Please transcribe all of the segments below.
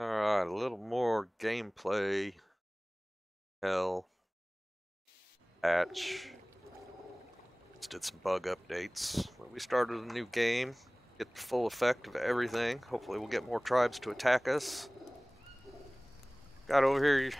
Alright, a little more gameplay. Hell. Patch. Just did some bug updates. We started a new game. Get the full effect of everything. Hopefully we'll get more tribes to attack us. Got over here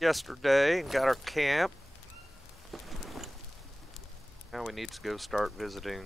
yesterday and got our camp. Now we need to go start visiting.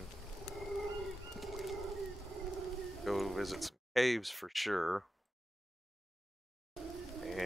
Go visit some caves for sure.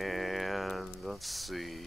And let's see.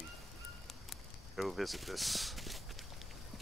Go visit this.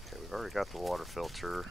Okay, we've already got the water filter.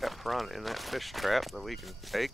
Got piranha in that fish trap that we can take.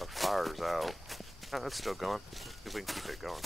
Our fire's out. Oh, it's still going. Let's see if we can keep it going.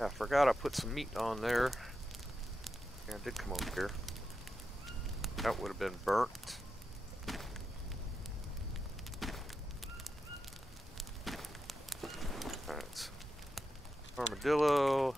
I forgot I put some meat on there. Yeah, it did come over here. That would have been burnt. Alright. Armadillo.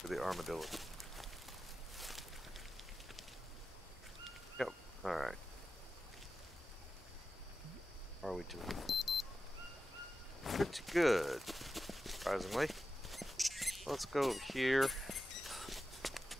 To the armadillo. Yep. Alright. How are we doing? Pretty good, surprisingly. Let's go over here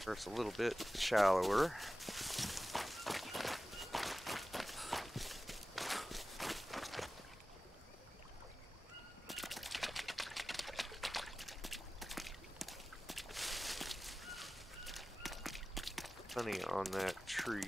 where it's a little bit shallower. Honey on that tree.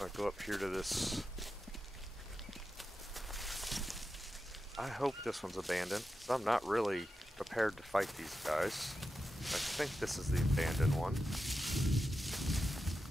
I'll go up here to this. I hope this one's abandoned, I'm not really prepared to fight these guys. I think this is the abandoned one.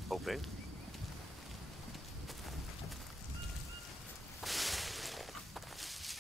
Hoping.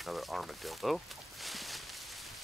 Another armadillo.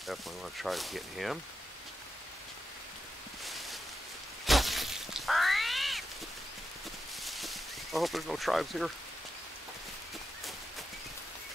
Definitely want to try to get him. I hope there's no tribes here.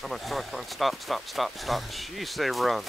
Come on, come on, come on. Stop, stop, stop, stop. Jeez, they run.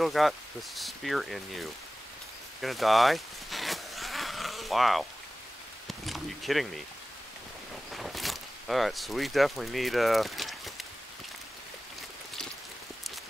Still got the spear in you. Gonna die? Wow. Are you kidding me? Alright, so we definitely need to uh,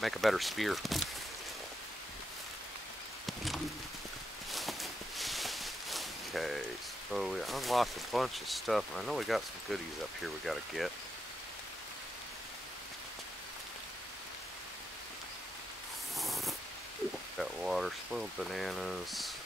make a better spear. Okay, so we unlocked a bunch of stuff. I know we got some goodies up here we gotta get. Got bananas.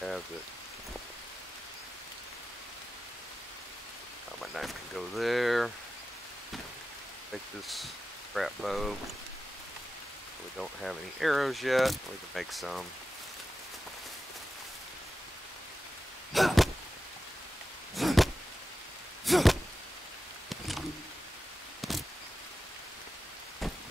Have it. Oh, my knife can go there. Take this scrap bow. We don't have any arrows yet. We can make some.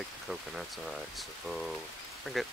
take the coconuts, alright, so bring it.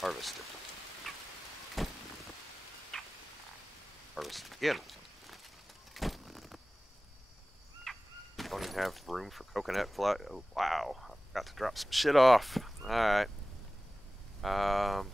Harvest again. Don't even have room for coconut fly. Oh, wow. I got to drop some shit off. Alright. Um.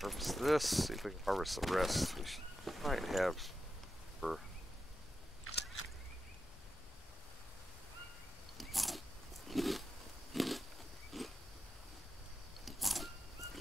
Harvest this, see harvest the rest. We might have for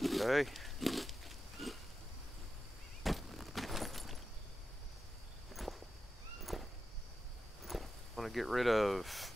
Okay. Want to get rid of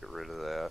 get rid of that.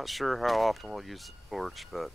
Not sure how often we'll use the torch, but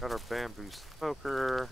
Got our bamboo smoker.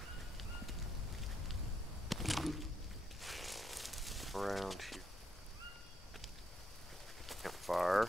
Around here. Campfire.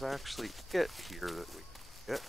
Was actually it here that we get.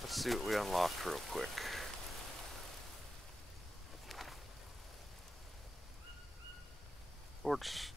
Let's see what we unlocked real quick. Torch.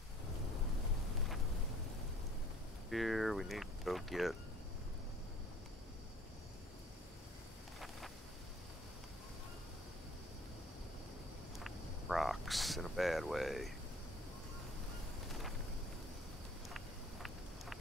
Here we need to go get rocks in a bad way.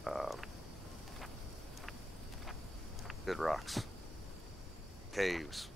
Um, good rocks. Caves.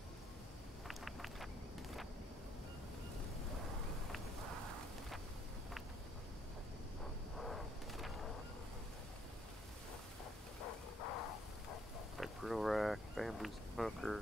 Grill rack, bamboo smoker,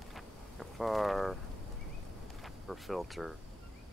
campfire, or filter.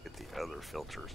Get the other filters.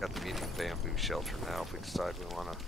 Got the medium bamboo shelter now if we decide we want to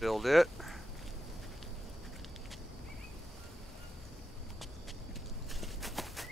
build it.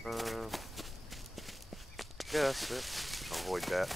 Um, yes, it, avoid that.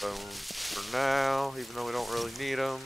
Bones for now, even though we don't really need them.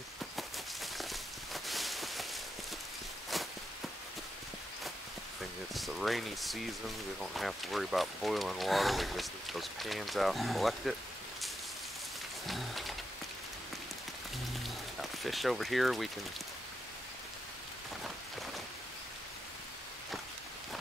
thing. It's the rainy season. We don't have to worry about boiling water. We can just leave those pans out and collect it. Got fish over here we can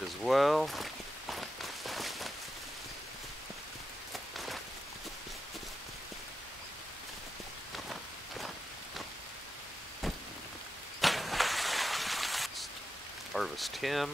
as well. Harvest him.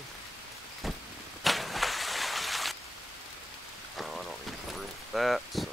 Oh, I don't need room that, so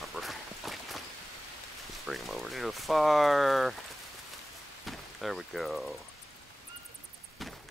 remember. Bring them over near the fire. There we go.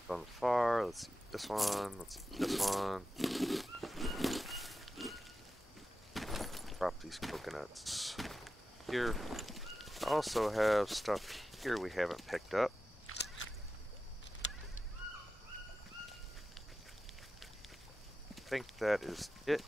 On the fire, let's see this one, let's see this one. Drop these coconuts here. Also have stuff here we haven't picked up. I think that is it.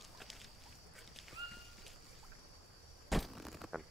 And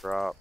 Drop.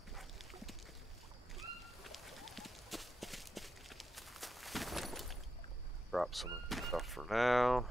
Drop some of the stuff for now.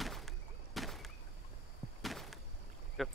Yep.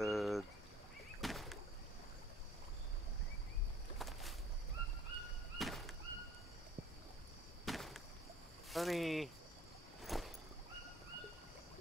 Uh, honey.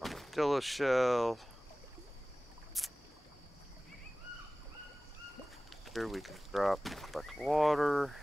Armadillo shell. We can drop, collect water.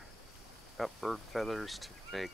Got bird feathers to make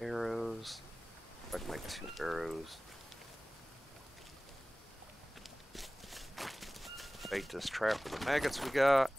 arrows. Like my two arrows. Bait this trap with the maggots we got.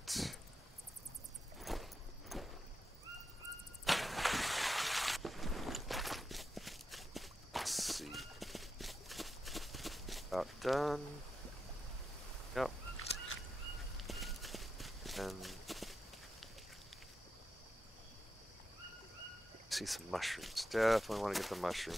the mushroom.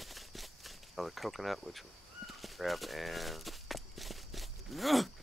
Another coconut, which we'll grab and...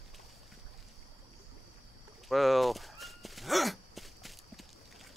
Well...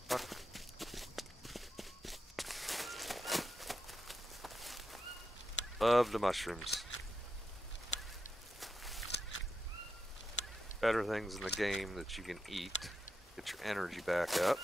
Fuck. Love the mushrooms. Better things in the game that you can eat. Get your energy back up.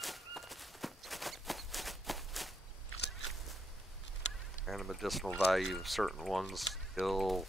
Medicinal value of certain ones. Kill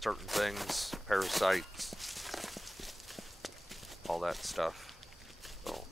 certain things, parasites, all that stuff. So,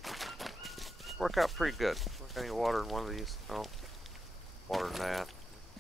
work out pretty good. Look, any water in one of these? No. Water in that.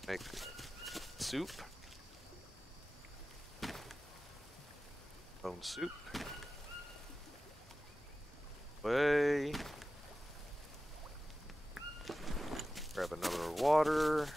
Make soup. Bone soup. Way. Grab another water.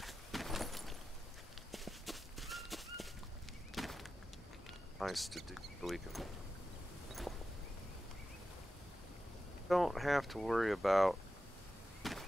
To don't have to worry about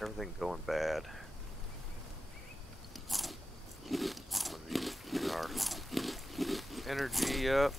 everything going bad. Energy up.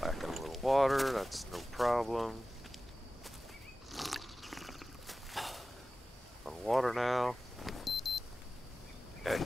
Back in a little water, that's no problem. On water now. Okay.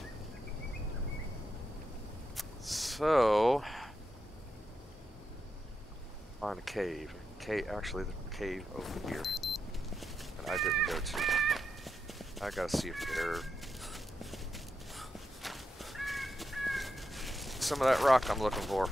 So, find a cave. Cave, actually, the cave over here that I didn't go to. I gotta see if there. Some of that rock I'm looking for.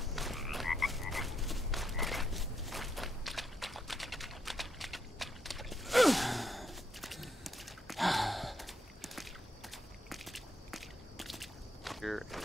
Here and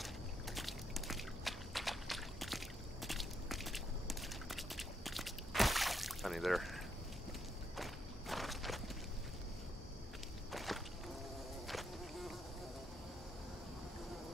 honey there.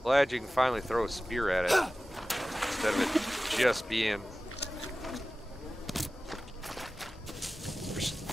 Glad you can finally throw a spear at it instead of it just being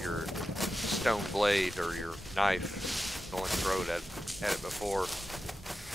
your, stone blade or your knife. You only throw it at, at it before.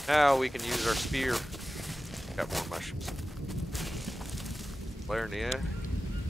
Now we can use our spear. Got more mushrooms. Flare in the air.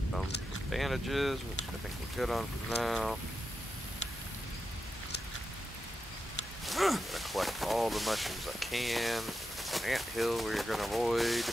Some bandages, which I think we're good on for now. Gotta collect all the mushrooms I can. An ant hill you're gonna avoid.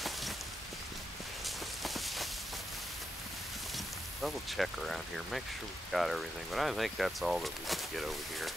Double check around here, make sure we've got everything, but I think that's all that we can get over here.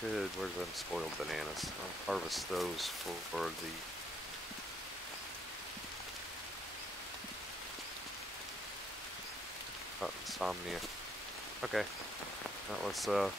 Good, where's them spoiled bananas? I'll harvest those for, for the insomnia. Okay. That was, uh...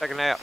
Take a nap.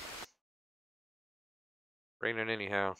Raining anyhow.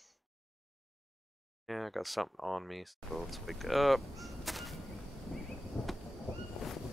Yeah, I got something on me, so let's wake up.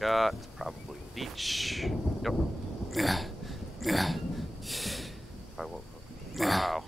Got probably leech. Yep. I woke up. Wow.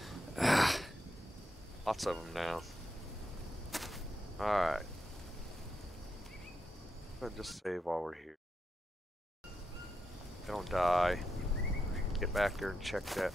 Lots of them now. Alright. But just save while we're here. Don't die. Get back there and check that.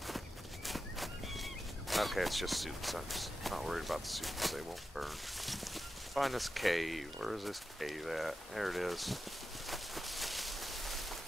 Okay, it's just suits. I'm just not worried about the suits. They won't burn. Find this cave. Where is this cave at? There it is.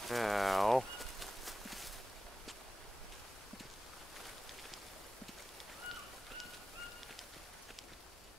Now.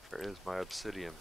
Where is my obsidian?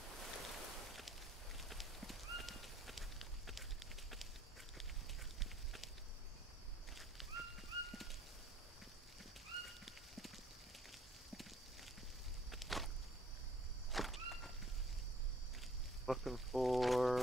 For.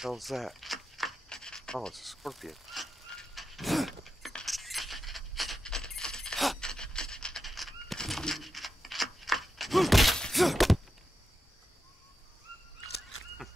Hell's that? Oh, it's a scorpion.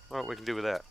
what we can do with that?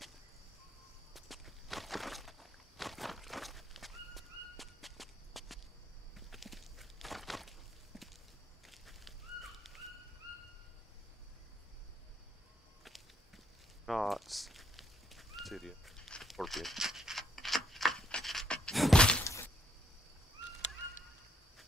Oh, it's obsidian. Scorpion.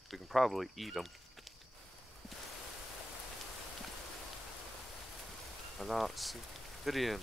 We can probably eat them. Cannot see obsidian.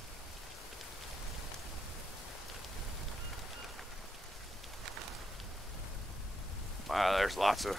Wow, there's lots of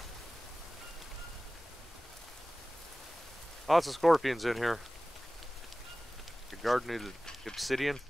lots of scorpions in here. The garden needed obsidian.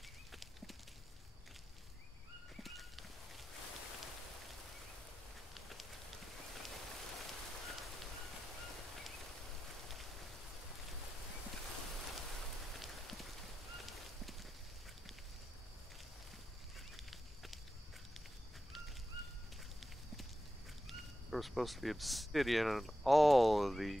Was supposed to be obsidian in all of the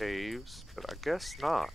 caves, but I guess not.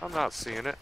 I'm not seeing it.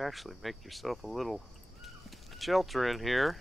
Actually, make yourself a little shelter in here.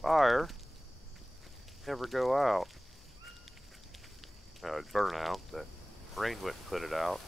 Fire. Never go out. Uh, it'd burn out, but rain wouldn't put it out.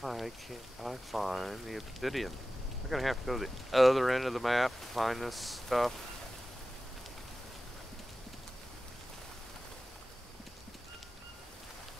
Why can't I find the obsidian? I'm gonna have to go to the other end of the map to find this stuff.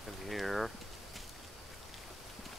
In here.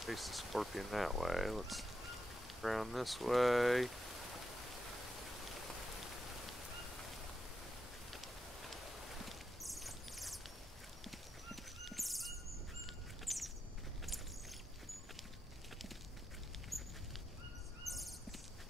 Face the scorpion that way. Let's around this way.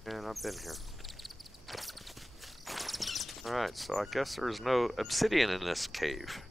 And I've been here. Alright, so I guess there's no obsidian in this cave.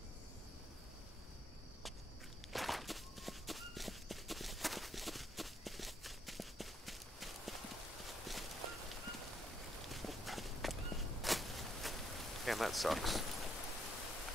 Damn, that sucks.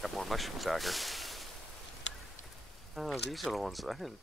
Got more mushrooms out here. Oh, these are the ones that I didn't...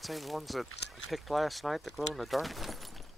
Same ones that I picked last night that glow in the dark?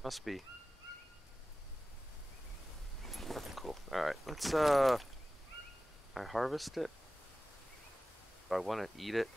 Must be. Cool. Alright, let's, uh... I harvest it? I want to eat it?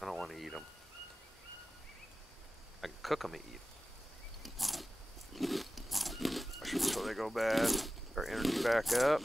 I don't want to eat them. I can cook them and eat mushrooms before they go bad. Our energy back up.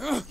Room.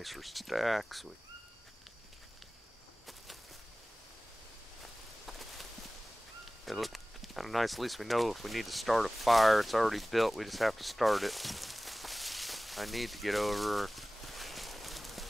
Nicer stacks. We It look kind of nice. At least we know if we need to start a fire, it's already built. We just have to start it. I need to get over,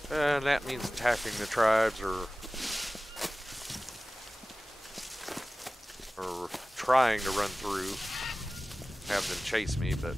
and that means attacking the tribes or or trying to run through, have them chase me. But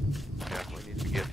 yeah, we need to get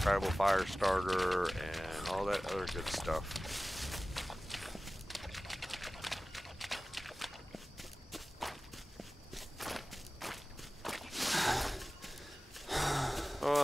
tribal fire starter and all that other good stuff.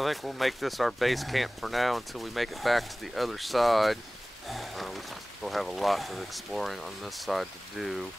I think we'll make this our base camp for now until we make it back to the other side. Uh, we still have a lot of exploring on this side to do.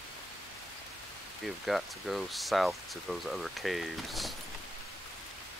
We have got to go south to those other caves.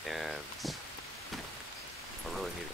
And I really need a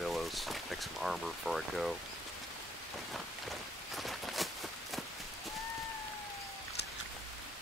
armadillos. Make some armor before I go.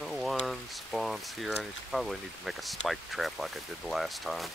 No one spawns here. I probably need to make a spike trap like I did the last time.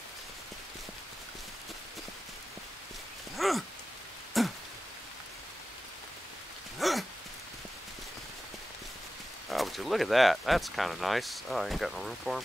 Oh, would you look at that? That's kind of nice. Oh, I ain't got no room for them.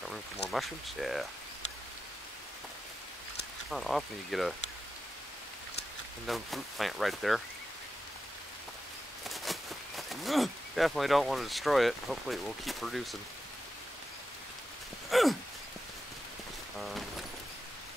Got room for more mushrooms? Yeah. Not often you get a unknown fruit plant right there. Definitely don't want to destroy it. Hopefully it will keep producing. Um,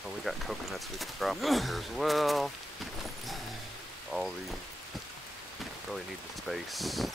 oh, we got coconuts we can drop over here as well. All the really need the space.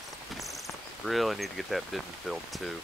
Really need to get that bidon filled too.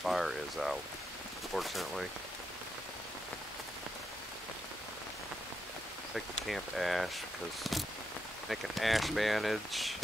Fire is out, fortunately. Take the camp ash because make an ash bandage.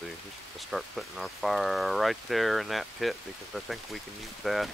See, we should start putting our fire right there in that pit because I think we can use that.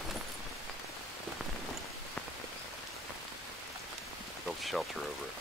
Build shelter over it.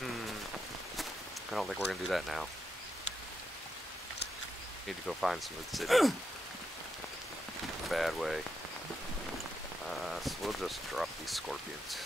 Hmm. I don't think we're gonna do that now. Need to go find some obsidian. Bad way. Uh, so we'll just drop these scorpions.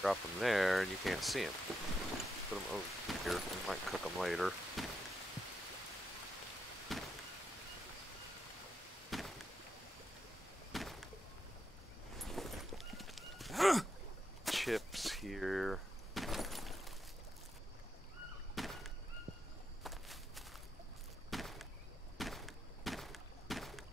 Drop them there, and you can't see. Them over here. We might cook them later. Chips here.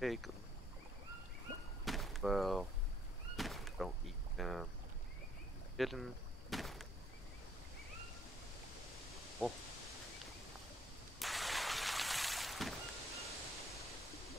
Take 'em. Well, don't eat them. Hidden. Oh.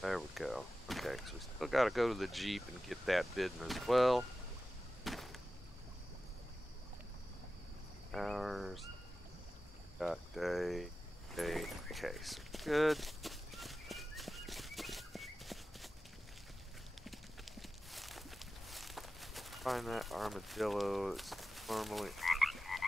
There we go. Okay, so we still gotta go to the Jeep and get that bidon as well. Hours. Got day. Day. Okay, so good. Find that armadillo that's normally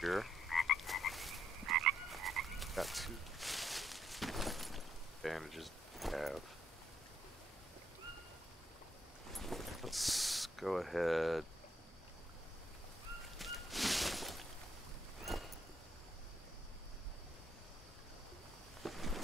here. Got two bandages have. Let's go ahead.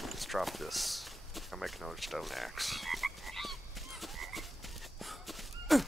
Let's drop this. I'll make another stone axe.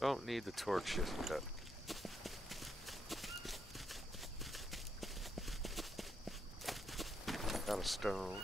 Don't need the torch yet. Got a stone.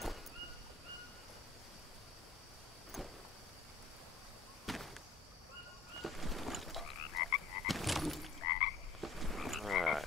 Alright.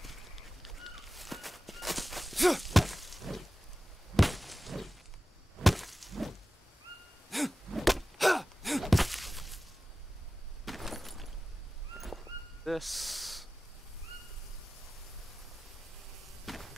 This.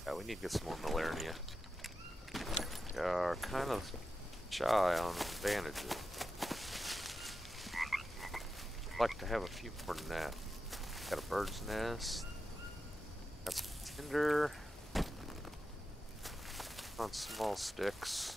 Yeah, we need to get some more Molineria are kind of shy on bandages. I'd like to have a few more than that. Got a bird's nest. Got some tinder. On small sticks.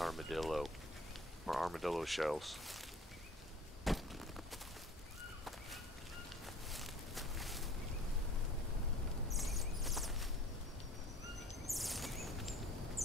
Armadillo. Or armadillo shells.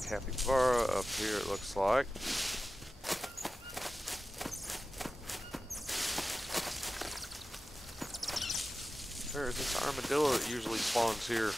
capybara up here it looks like. Where is this armadillo that usually spawns here?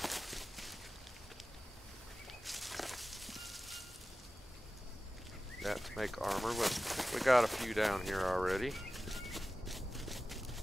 That to make armor, but we got a few down here already.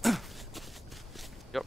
Yep.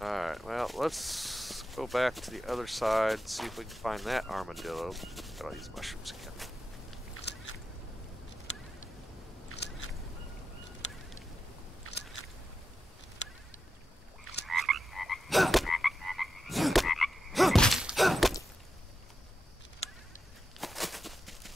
Alright, well, let's go back to the other side, see if we can find that armadillo. Got all these mushrooms again.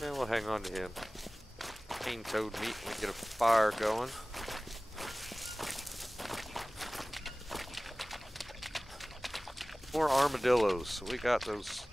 Yeah, we'll hang on to him. Cane toad meat, we get a fire going. More armadillos. We got those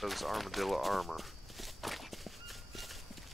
those armadillo armor.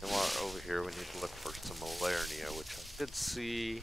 And while over here we need to look for some Molineria, which I did see.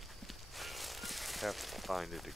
Have to find it again.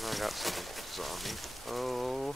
I got some on me. Oh.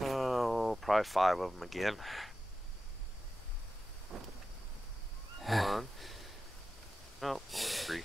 Oh, probably five of them again. One. No, three.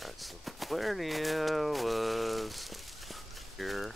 Alright, so Lernia was here.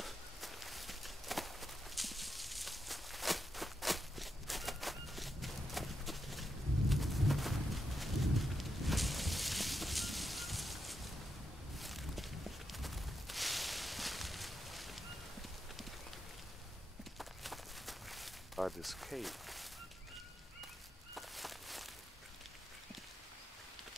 by this cave.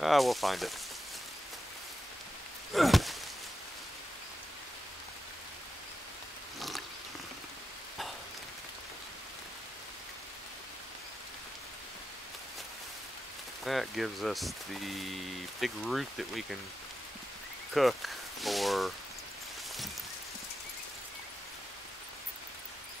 Ah, we'll find it. That gives us the big root that we can cook for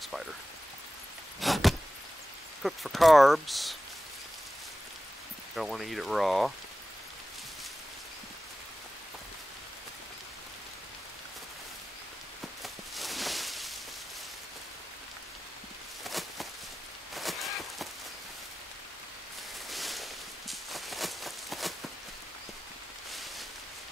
spider. Cook for carbs. Don't want to eat it raw.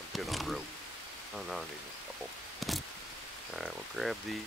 I'm good on rope. Oh no, I need a couple. Alright, we'll grab these.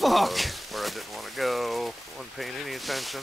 Fuck! Goes Where I didn't want to go. Wasn't paying any attention.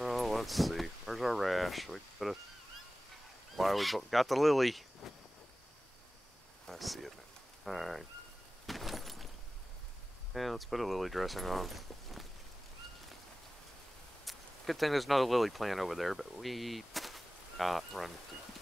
Oh, let's see. Where's our rash? We put a. Why we got the lily? I see it. All right. Yeah, let's put a lily dressing on. Good thing there's no lily plant over there, but we not run. through-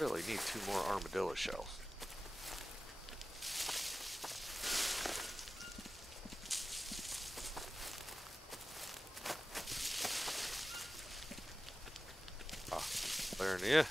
Really need two more armadillo shells. Ah, there near.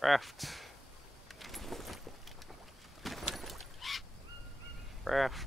Craft. Craft.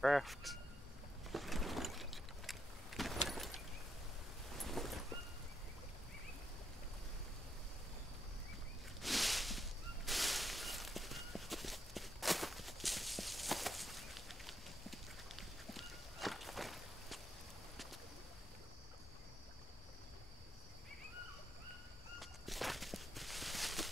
Craft.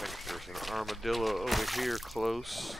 I think there's an armadillo over here close.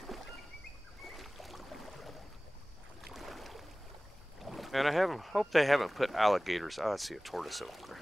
And I haven't hope they haven't put alligators. Oh, I see a tortoise over there.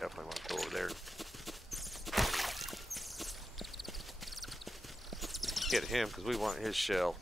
Definitely want to go over there. Get him because we want his shell.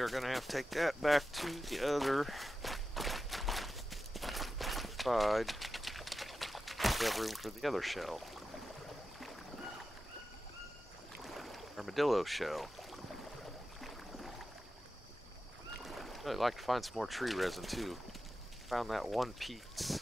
We're gonna have to take that back to the other side. We have room for the other shell. Armadillo shell. I'd like to find some more tree resin too. Found that one piece.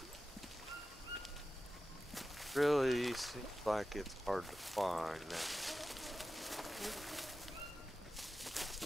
Really seems like it's hard to find now.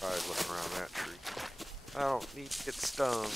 Try looking around that tree. I don't need to get stung.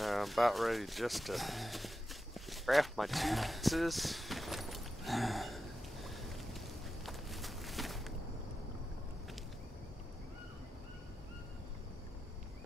Uh, I'm about ready just to craft my two pieces.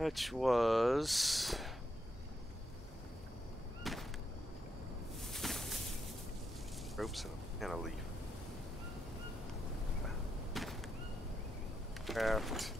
Which was ropes and a leaf. Craft.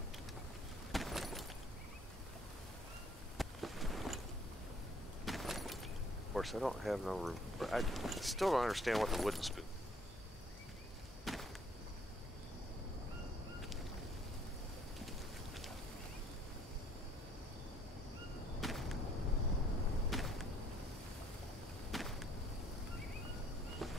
Of course, I don't have no room. I still don't understand what the wooden spoon.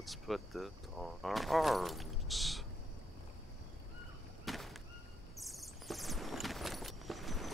Let's put this on our arms.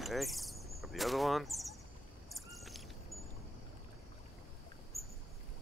Okay, grab the other one.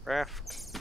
Craft.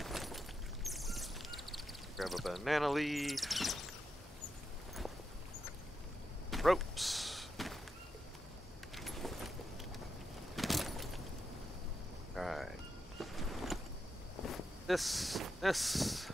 Grab a banana leaf. Ropes. Alright. This, this.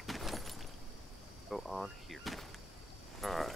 Go on here. Alright.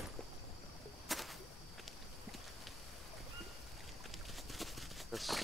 Let's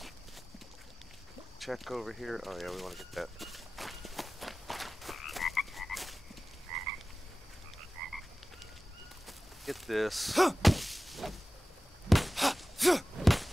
check over here. Oh yeah, we want to get that. Get this. I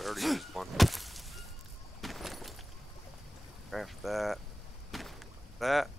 already used one. Craft that. That.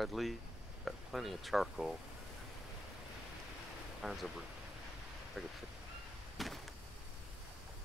I'd leave. Got plenty of charcoal. I could fit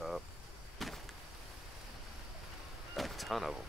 up. Got a ton of them.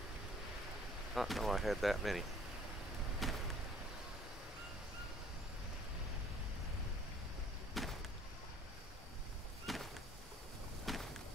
Not know I had that many.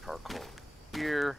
Charcoal here.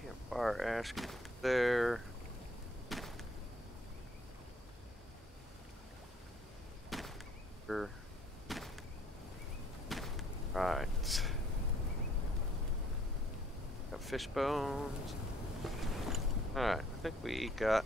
Campfire ash can go there. Sure. Right. Got fish bones. Alright, I think we got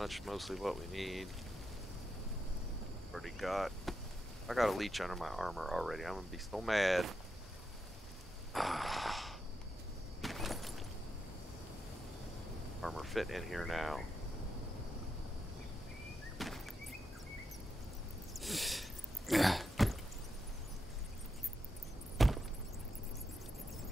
much mostly what we need. Already got. I got a leech under my armor already. I'm gonna be so mad. armor fit in here now.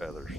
Feathers.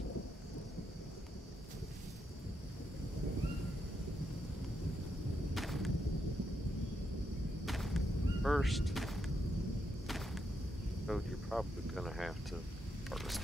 First, so you're probably gonna have to harvest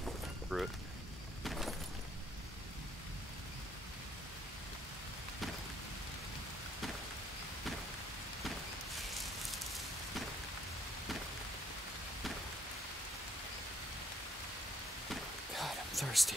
through it. Thirsty.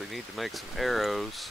We need to make some arrows.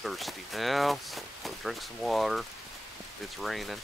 Thirsty now, so drink some water. It's raining.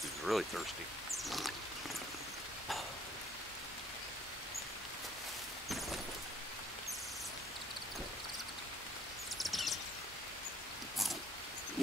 He's really thirsty.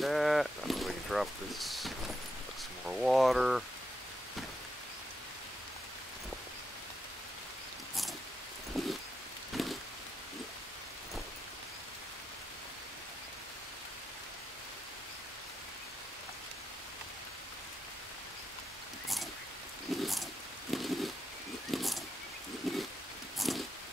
That, I don't know if we can drop this, put some more water.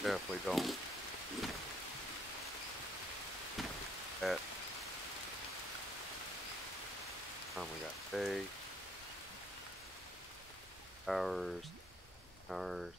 Definitely don't. That. Um, we got day. Hours. Hours.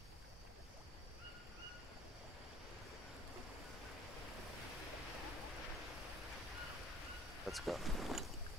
Let's go.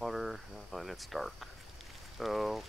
Water, oh, and it's dark. So.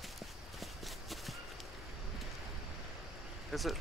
Is it?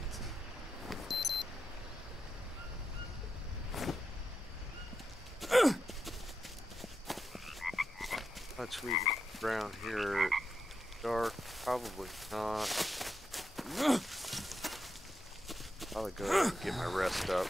much we around here dark? Probably not. Probably go and get my rest up.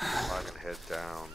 I can head down.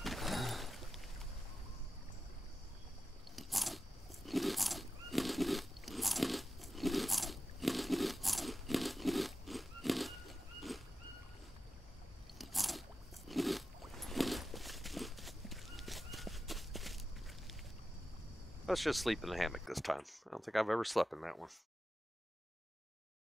Let's just sleep in the hammock this time. I don't think I've ever slept in that one.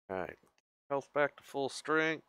Alright. Health back to full strength.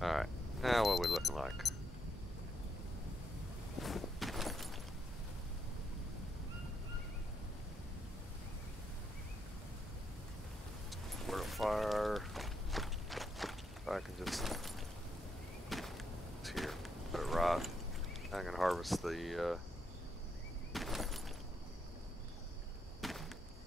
Alright. Now what are we looking like? Word of fire. I can just it's here. Let it rot. I can harvest the uh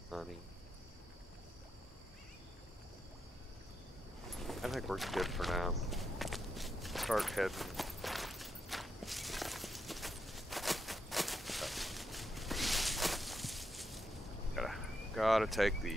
honey. I think we're good for now. Start heading. Gotta gotta take the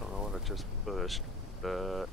don't know what I just pushed, but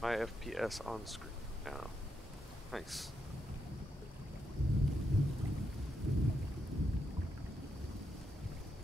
my FPS on screen now. Nice.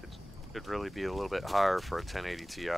It should really be a little bit higher for a 1080 Ti.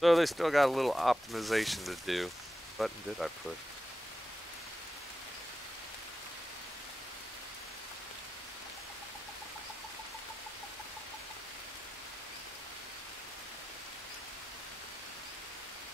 So they still got a little optimization to do. Button did I push?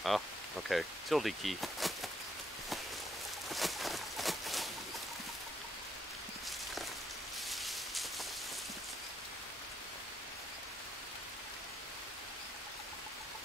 Oh, okay. Tilde key.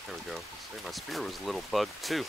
There we go. Say my spear was a little bugged too.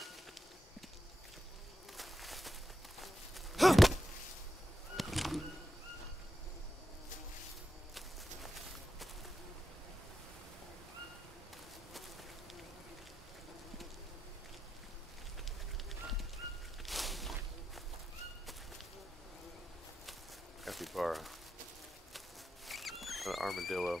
Armadillo.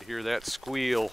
You hear that squeal?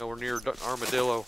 Nowhere near armadillo.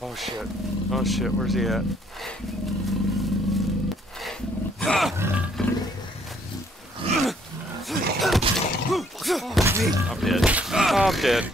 Oh shit. Oh shit, where's he at? I'm dead. I'm dead.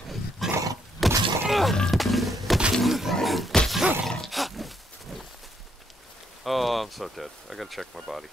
Oh, I'm so dead. I gotta check my body.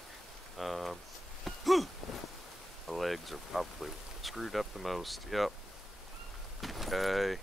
Um, my legs are probably screwed most. Yep. Okay.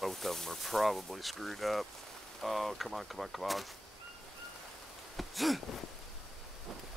Both of them are probably screwed up. Oh, come on, come on, come on.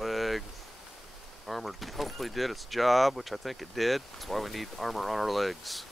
Leg. Armor hopefully did its job, which I think it did. That's why we need armor on our legs.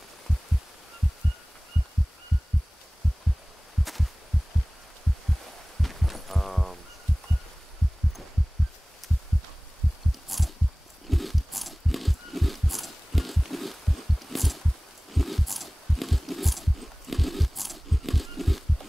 Um,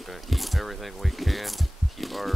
gonna eat everything we can. Keep our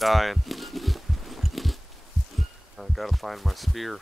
dying. I gotta find my spear.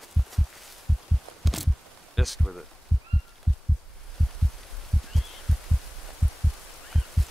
Missed with it.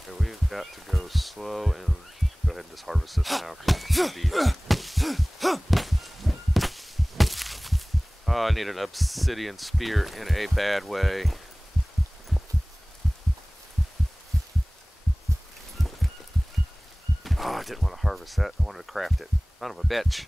Okay, we've got to go slow and go ahead and just harvest this now. Oh, I need an obsidian spear in a bad way. Oh, I didn't want to harvest that. I wanted to craft it. Son of a bitch.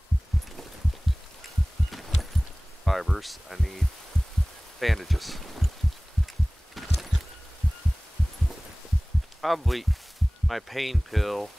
Fibers. I need bandages. Probably my pain pill.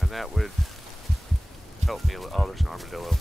And that would help me. a li- Oh, there's an armadillo.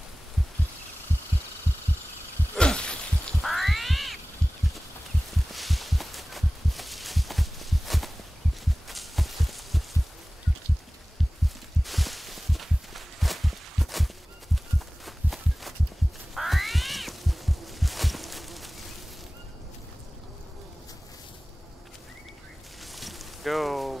Go.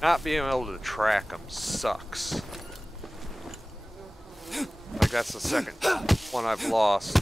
Not being able to track them sucks. Like that's the second one I've lost.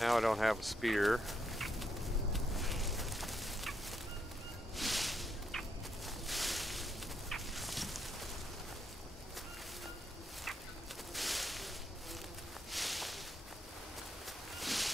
Now I don't have a spear.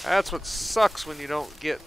That's what sucks when you don't get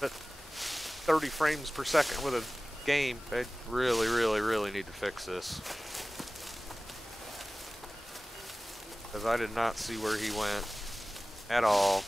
the 30 frames per second with a game. They really, really, really need to fix this. Because I did not see where he went at all.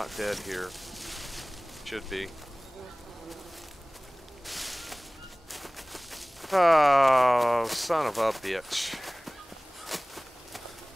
Not dead here. Should be. Oh, son of a bitch.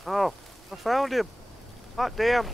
Oh, I found him. Hot damn.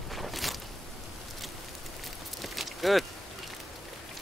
Good.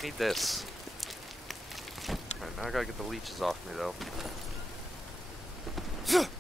Need this. Alright, now I gotta get the leeches off me though.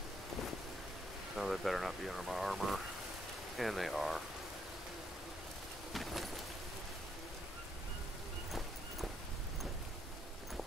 No, they better not be under my armor. And they are.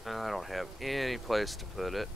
I don't have any place to put it.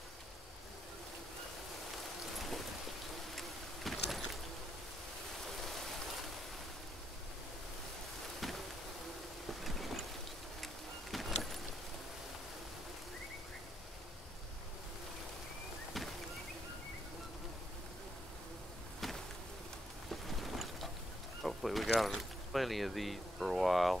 Plenty of these for a while.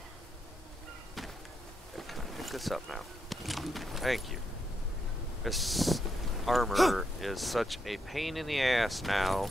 Pick this up now. Thank you. This armor is such a pain in the ass now.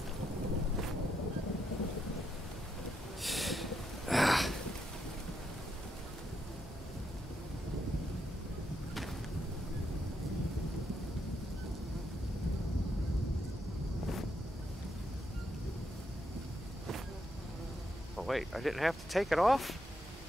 Wait, I didn't have to take it off?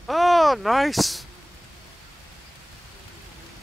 Oh, nice!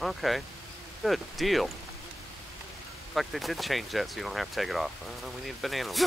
Okay, good deal. Like they did change that so you don't have to take it off. Uh, we need a banana leaf.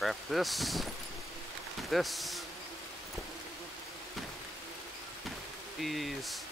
Craft this. This. These.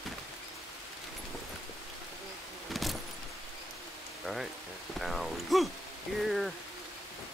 Alright, and now we here.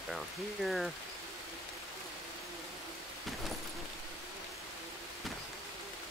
Down here.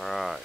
Alright.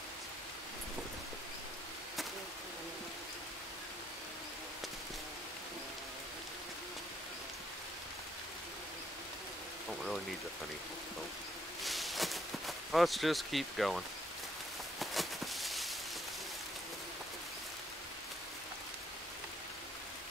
Don't really need the honey. So. Let's just keep going.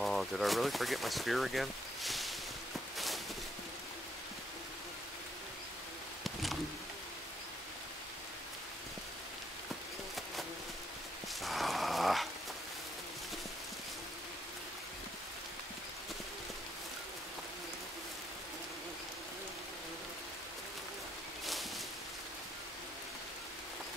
Oh, did I really forget my spear again? Ah.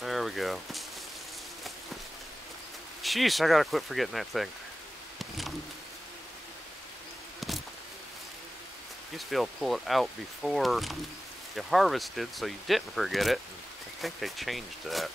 There we go. Jeez, I gotta quit forgetting that thing. To pull it out before you harvested so you didn't forget it. I think they changed that.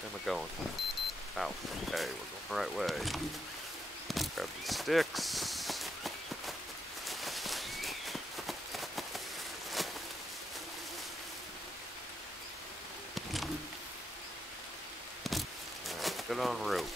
Where am I going? Out. Okay, we're going the right way. Grab these sticks. Alright, Good on rope.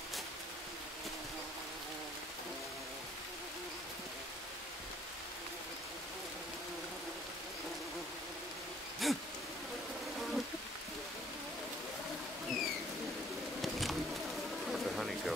Where'd the honey go?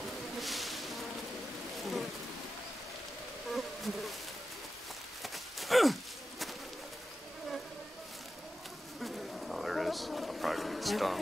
Oh, there it is. I'm probably gonna get stung.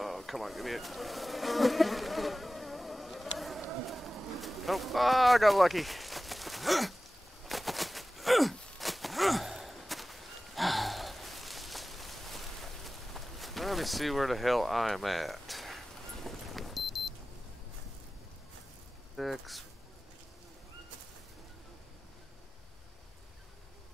Oh, come on, give me it. Nope. Ah, I got lucky. Let me see where the hell I'm at. Six.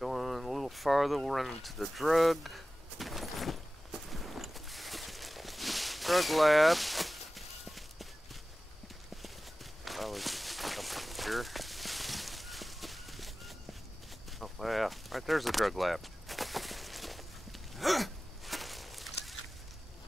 Going a little farther, we'll run into the drug. Drug lab. Probably up here. Oh, yeah. Right there's the drug lab. Here,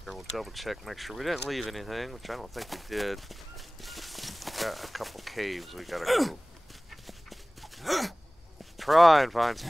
we'll double check, make sure we didn't leave anything, which I don't think we did. Got a couple caves we gotta go. Try and find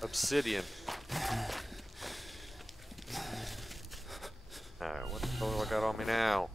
obsidian. Alright, what the hell do I got on me now?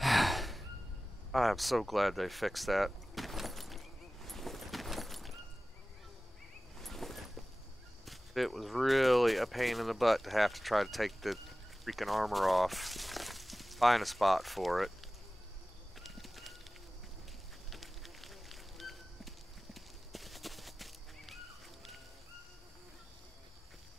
I am so glad they fixed that. It was really a pain in the butt to have to try to take the freaking armor off. Find a spot for it.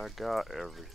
I got everything.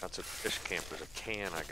That's a fish camp. There's a can I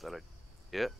can that I get.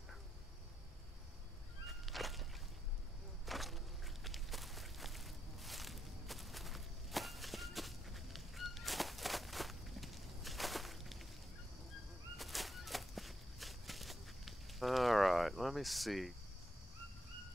Alright, let me see.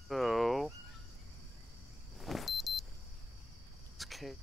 So. It's K.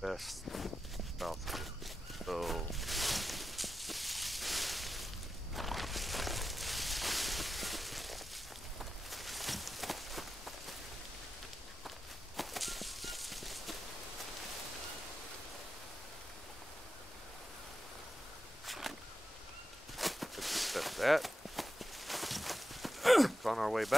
Best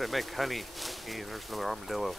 they make honey. Hey, there's another armadillo.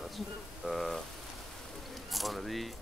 That's uh one of these.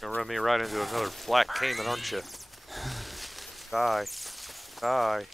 Gonna run me right into another black caiman, aren't you? Die. Die.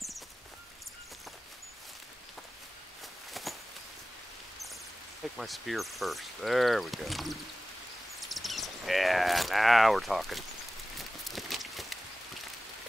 Take my spear first. There we go. Yeah, now we're talking.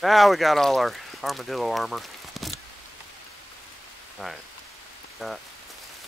Now we got all our armadillo armor. Alright. Got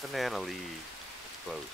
banana leaf clothes.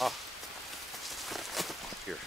Ah. Here.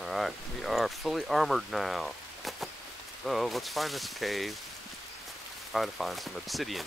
Alright, we are fully armored now. Oh, let's find this cave. Try to find some obsidian.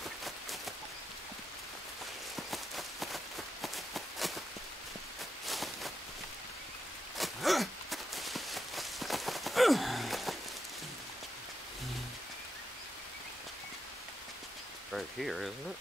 Right here, isn't it?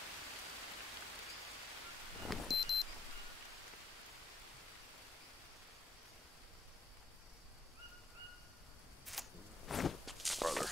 Farther.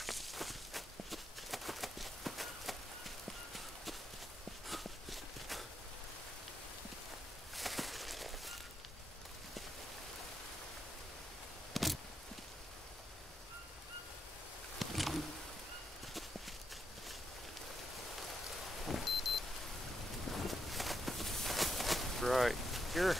Right here.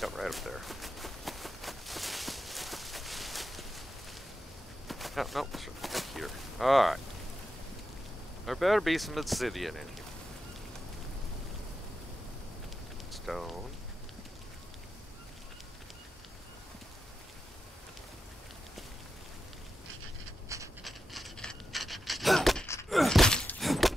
Got right up there. Oh, no, no, sure, right here. Alright. There better be some obsidian in here. Stone.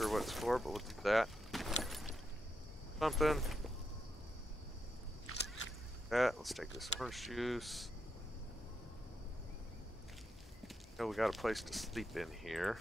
sure what it's for, but we'll do that. Something. That. Let's take this orange juice. Oh, we got a place to sleep in here.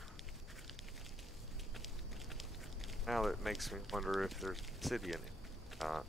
Now that makes me wonder if there's obsidian in it. Uh,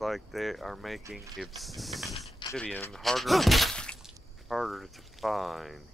like they are making obsidian harder harder to find.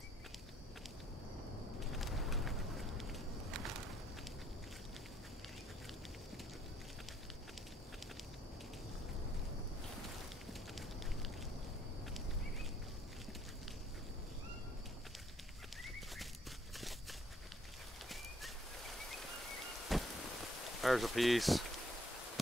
There's a piece.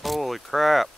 Holy crap.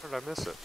Where did I miss it?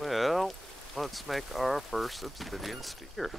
Well, let's make our first obsidian spear.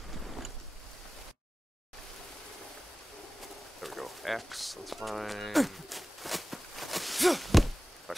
There we go. Axe. Let's find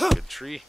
a good tree.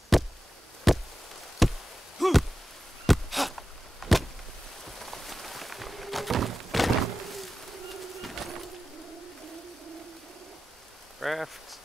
Craft.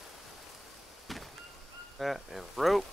That and rope.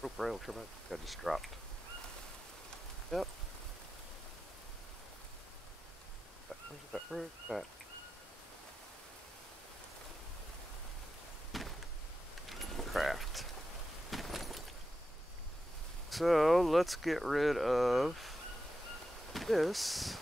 Rope rail, come on. I just dropped. Yep. Where's that? Where's that? Craft. So let's get rid of this.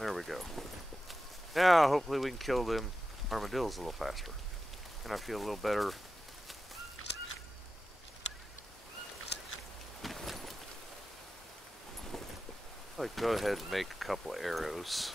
There we go. Now hopefully we can kill them armadillos a little faster. And I feel a little better I'd go ahead and make a couple arrows.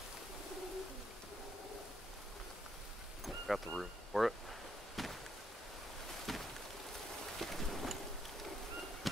Got the room for it.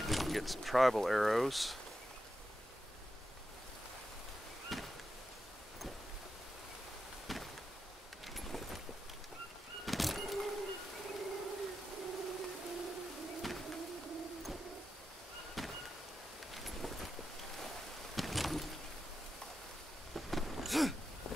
We can get some tribal arrows.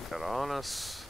Got on us.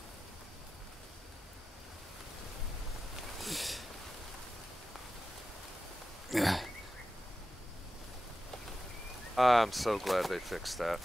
I'm so glad they fixed that.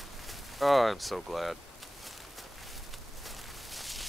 Oh, I'm so glad.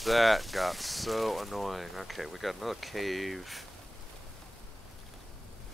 That got so annoying. Okay, we got another cave.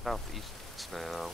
Southeast now.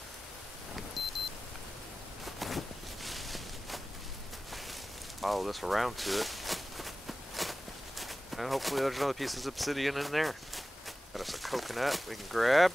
Follow this around to it. And hopefully there's another piece of obsidian in there. Got us a coconut we can grab.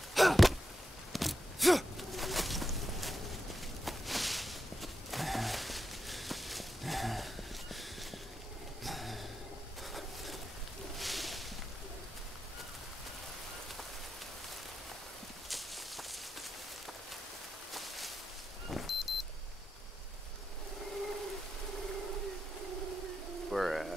We're at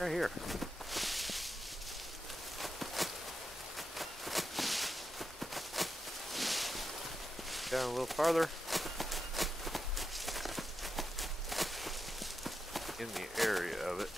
right here. Down a little farther. In the area of it.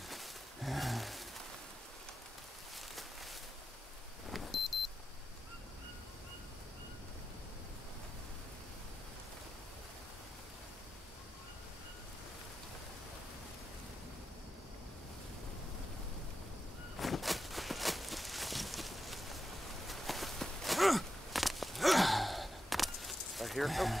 Right here? Oh,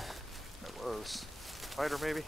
that was spider maybe.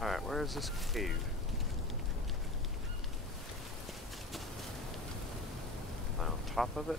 All right, where is this cave? On top of it?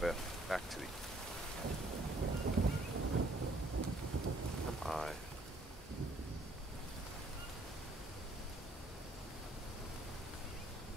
bit back to the. Am I?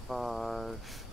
Five.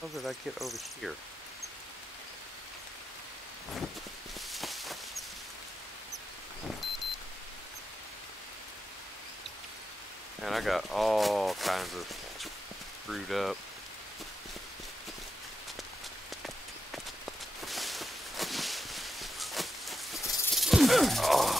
How did I get over here? And I got all kinds of screwed up. Oh.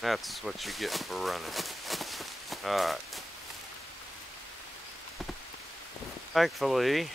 That's what you get for running. Alright. Thankfully,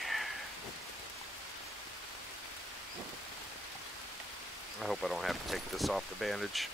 I hope I don't have to take this off the bandage.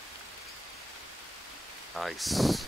Nice.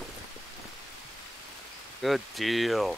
Good deal.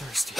thirsty.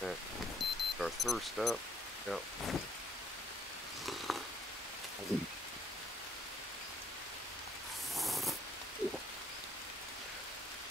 Get our thirst up. Yep.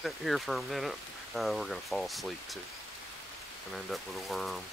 Sit here for a minute. Uh, we're gonna fall asleep too. And end up with a worm.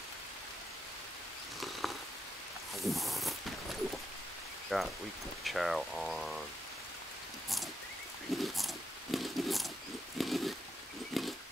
Got weak chow on.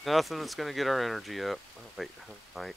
Nothing that's gonna get our energy up. Oh wait, might.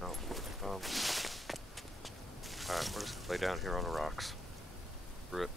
No. Um. Alright, we're just gonna lay down here on the rocks. Screw it.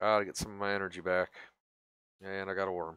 Gotta get some of my energy back. And I got a worm.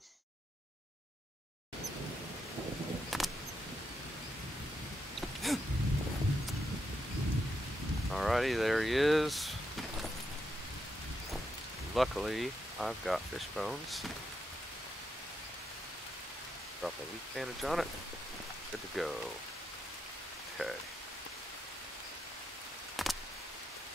Alrighty, there he is. Luckily, I've got fish bones. Drop a weak bandage on it. Good to go. Okay.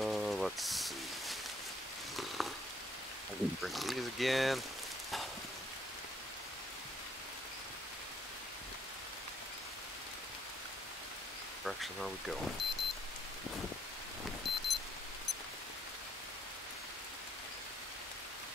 Oh, let's see. I can bring these again. direction are we going?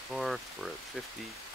North, we're at 50.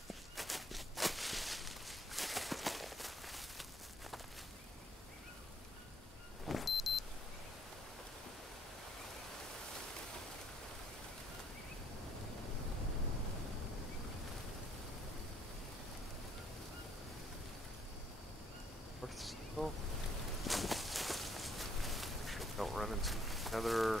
Don't run into another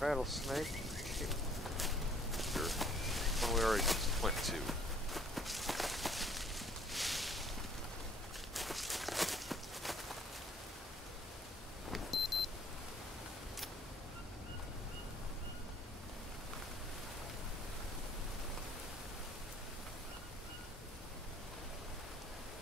rattlesnake. One we already went to.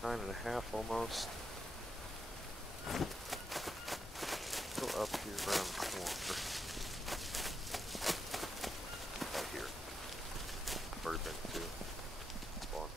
Nine and a half almost. Go up here around the corner. Right here. Already been to. Spawn.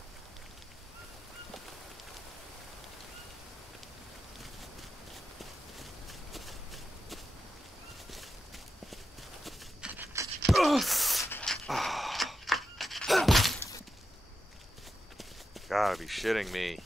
Gotta be shitting me.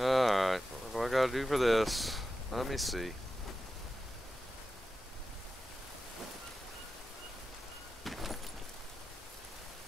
Alright, what do I gotta do for this? Let me see.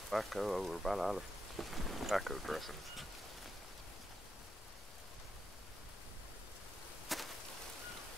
Tobacco, oh, we're about out of tobacco dressing.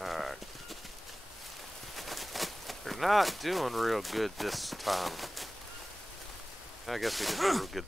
Alright. They're not doing real good this time. I guess we didn't do real good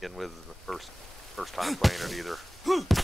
begin with the first first time playing it either.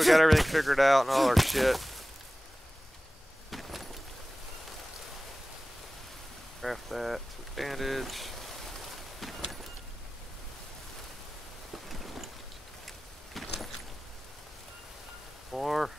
We got everything figured out and all our shit. Craft that to bandage. More.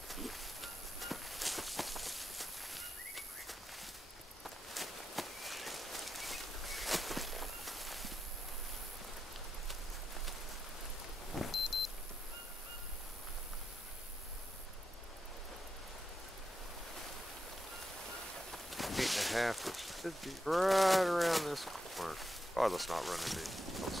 Eight and a half, which should be right around this corner. Oh, let's not run into anything else.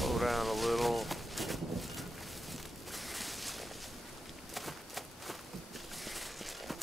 Slow down a little.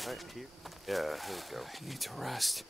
Right here. Yeah, here we go. I need to rest.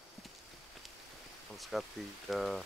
One's got the, uh...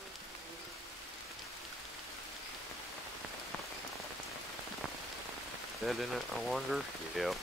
Dead in it, I wonder? Yep.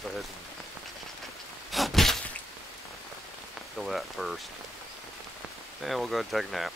Go ahead and... Kill that first. And we'll go ahead and take a nap.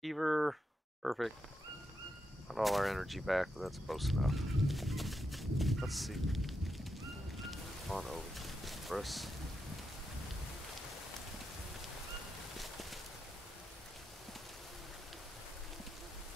Fever. Perfect. Got all our energy back, but that's close enough. Let's see. On over for us.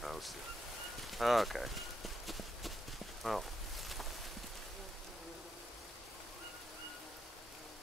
Oh, see. Okay. Well.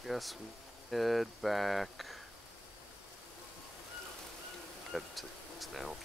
Guess we head back. Head to now.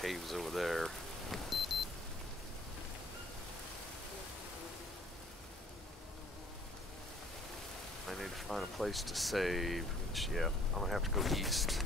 Caves over there. I need to find a place to save, which, yeah, I'm gonna have to go east.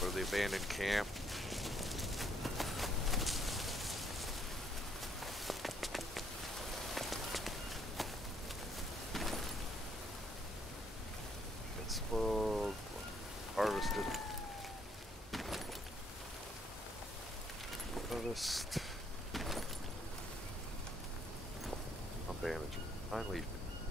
Go to the abandoned camp.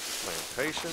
The plantation.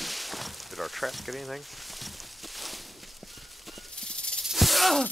Did our traps get anything?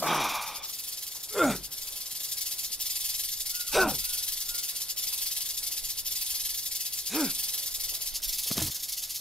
Ah.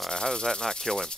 Alright, how does that not kill him?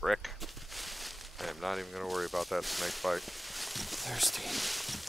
Rick. I am not even going to worry about that snake bite. Thirsty.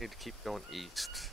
Need to keep going east.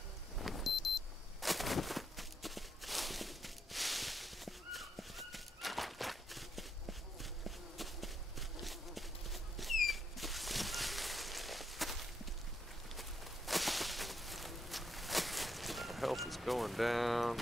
Health is going down,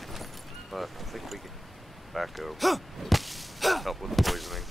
but I think we can back over. Help with the poisoning.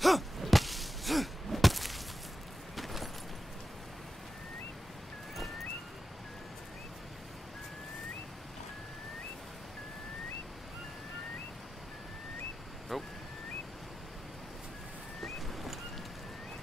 Nope.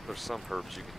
There's some herbs you can.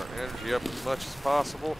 Our energy up as much as possible.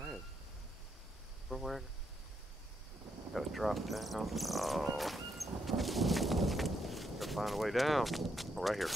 I have- Where, where? Gotta drop down. Oh. Gotta find a way down. Oh, right here.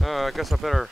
Uh, I guess I better.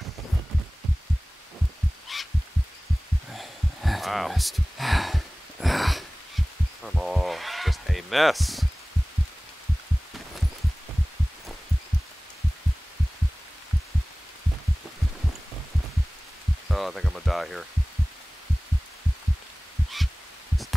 Wow. I'm all just a mess. Oh, I think I'm gonna die here.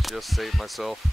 Just save myself.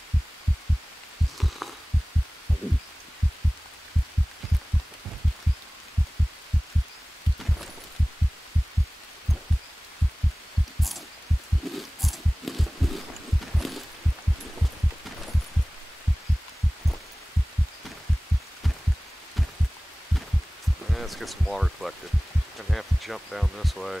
Yeah, let's get some water collected. Gonna have to jump down this way.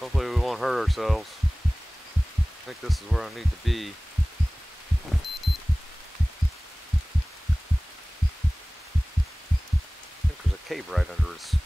Hopefully we won't hurt ourselves. I think this is where I need to be. I think there's a cave right under us.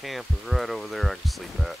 Camp is right over there I can sleep at.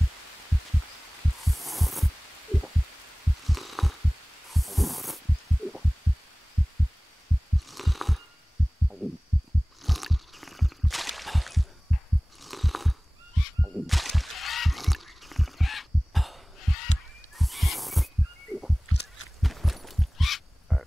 Alright.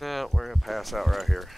Now we're gonna pass out right here.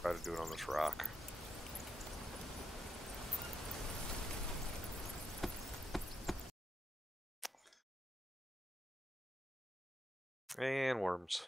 Try to do it on this rock. And worms.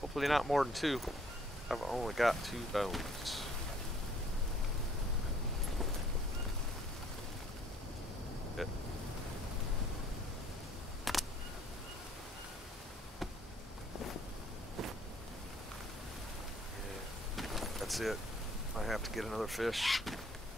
Hopefully not more than two. I've only got two bones. Good. Yeah, that's it. I fish.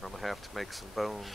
I'm gonna have to make some bones.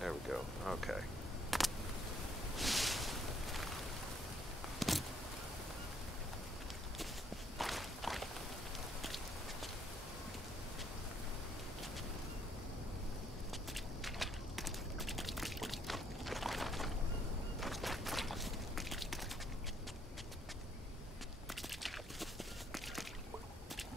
There we go. Okay.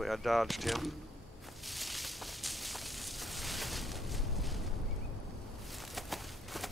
Luckily I dodged him.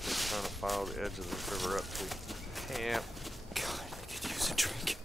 Just trying to follow the edge of the river up to camp. God, I could use a drink.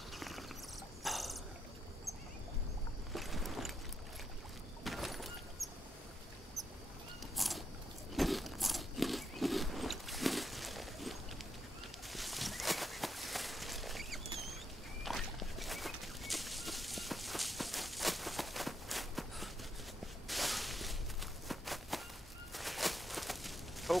Oh,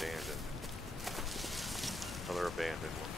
abandoned. Another abandoned one.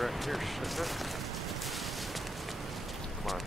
Right here, shouldn't? Come on.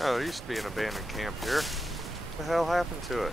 Oh, there used to be an abandoned camp here. What the hell happened to it?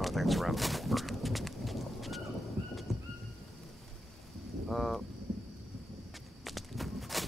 Oh, I think it's around the corner. Uh,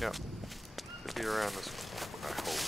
yeah, could be around this one, I hope.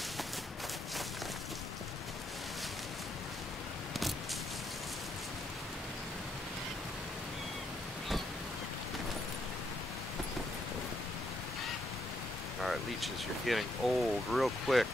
Alright, leeches, you're getting old real quick.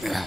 Yeah.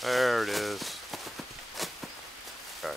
There it is. Okay.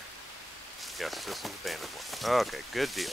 Yes, this is abandoned one. Okay, good deal.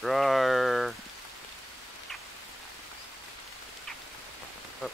Dryer. Up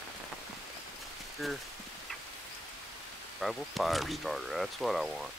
here. Tribal fire starter, that's what I want.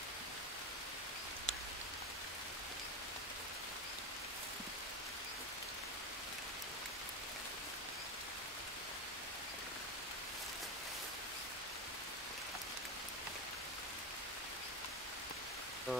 Uh,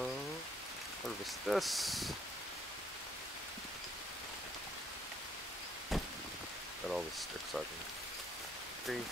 harvest this. Got all the sticks I can tree.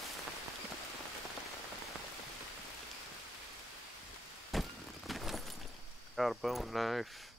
Got a bone knife.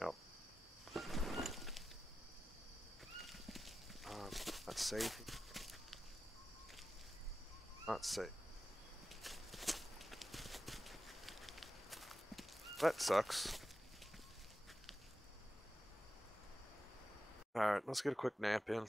Yep. Um, not safe. Not safe. That sucks. Alright, let's get a quick nap in. I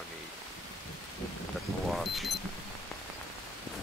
need the watch.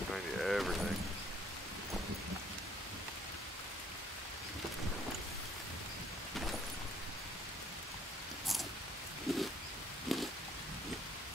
I need everything.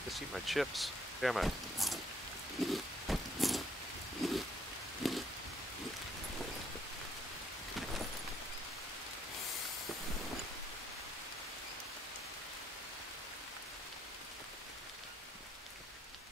Just eat my chips. Damn it.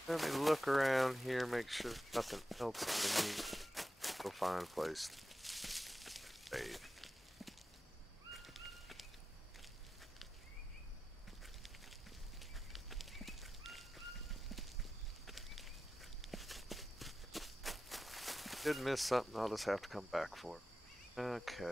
Let me look around here, make sure nothing else underneath. Go find a place. Save. Did miss something, I'll just have to come back for. Okay.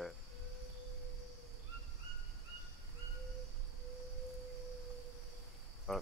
Uh,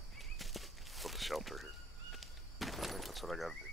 build a shelter here. That's what I gotta do.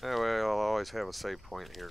That way have a save point here.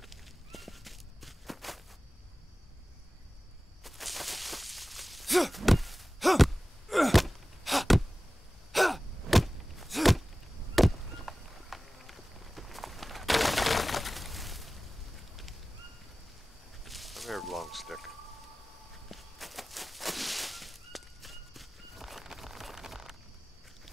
Come here, long stick.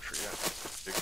Sure, yeah. Big-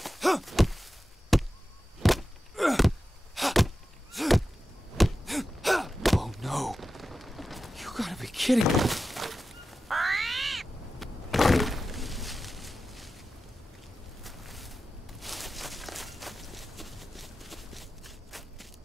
Oh no. You gotta be kidding me.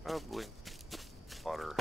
Probably water.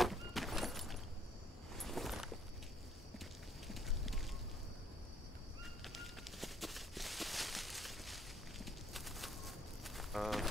Um,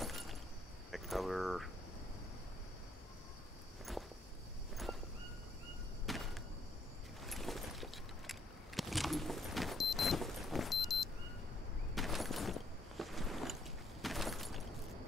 make another.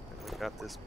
And we got this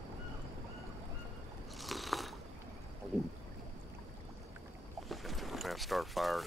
We're gonna start fire.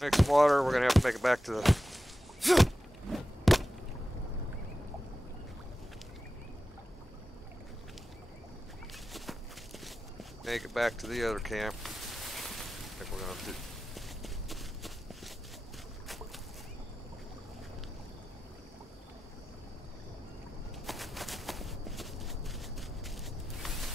Make some water. We're gonna have to make it back to the. Make it back to the other camp. I think we're gonna do.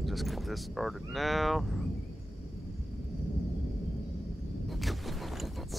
Ahead and just get this started now.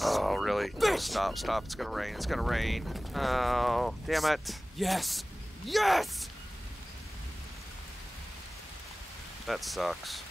Oh, really? No, stop, stop. It's gonna rain. It's gonna rain. Oh, damn it. Yes. Yes! That sucks.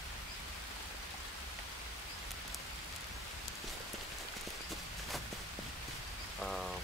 Um,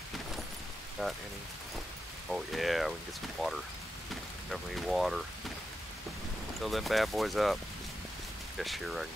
got any? Oh yeah, we can get some water. Definitely need water. Fill boys up. Fish here, right?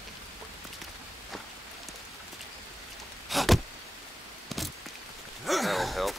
That'll help.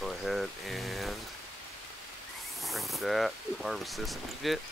Go ahead and drink that, harvest this and eat it.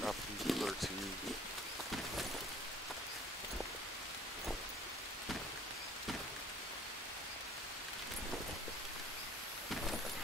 Drop these other two.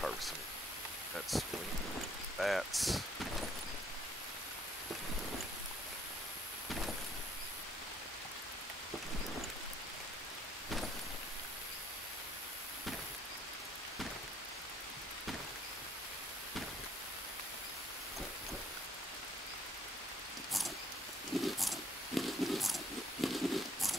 Harvest some. That's sweet. Bats.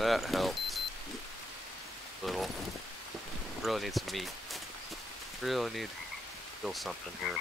That helped. A little. Really need some meat. Really need to kill something here.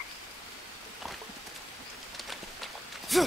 Oh,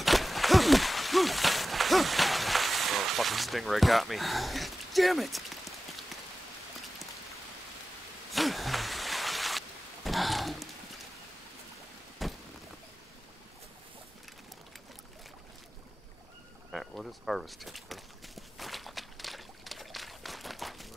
fucking stingray got me. Damn it! Alright, what is harvesting?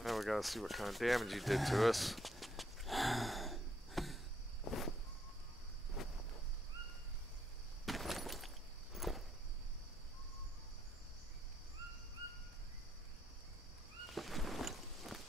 Now we gotta see what kind of damage he did to us.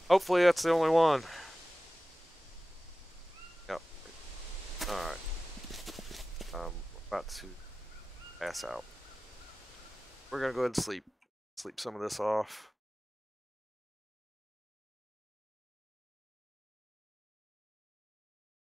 Hopefully that's the only one. Yep. Alright. Um, about to pass out. We're gonna go ahead and sleep. Sleep some of this off.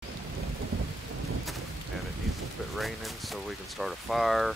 And it needs to quit raining so we can start a fire.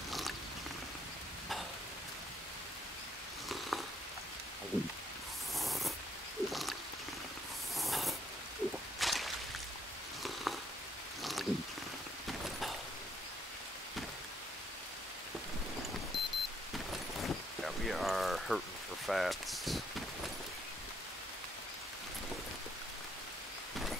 Yeah, we are hurting for fats.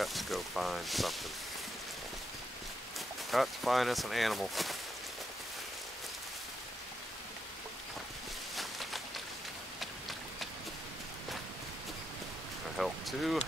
To go find something. Got to find us an animal. Help too.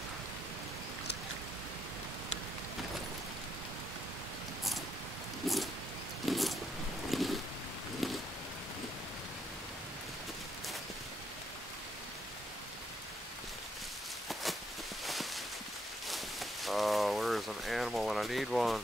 Oh, where is an animal when I need one?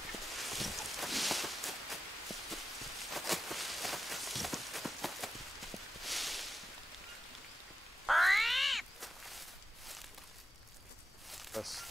Yes.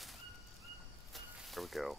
There we go.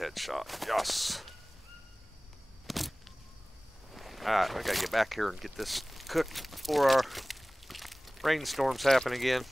Nice headshot. Yes. Alright, I gotta get back here and get this cooked before our rainstorms happen again.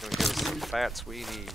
Gonna give us some fats we need.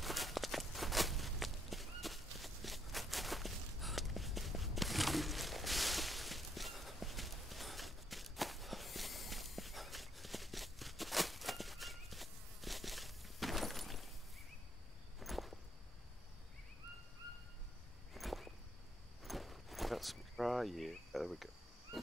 Got some dry, yeah. There we go.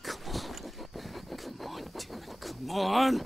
Come on. Come on, damn it. Come on.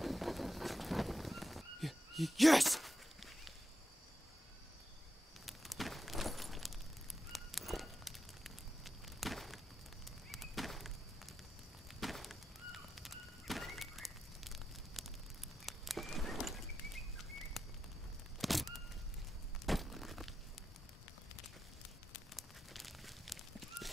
Y- y- yes!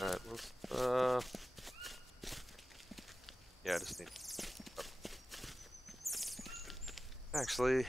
Alright, let's, uh... Yeah, I just need... Actually,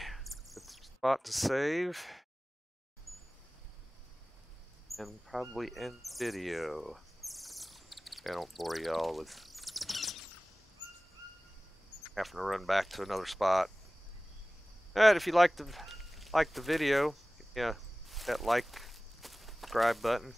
spot to save. And probably end video. I don't bore y'all with having to run back to another spot. Alright, if you liked the, liked the video, yeah, that like, subscribe button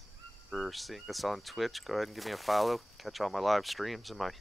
for seeing us on Twitch. Go ahead and give me a follow. Catch all my live streams and my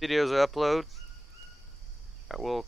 videos I upload. I will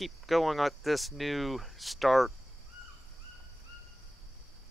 keep going at this new start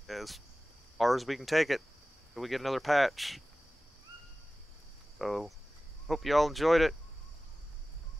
as far as we can take it till we get another patch. So, hope you all enjoyed it.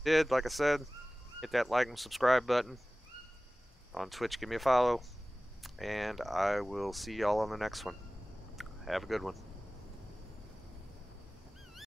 Did, like I said, hit that like and subscribe button. On Twitch, give me a follow. And I will see y'all on the next one. Have a good one.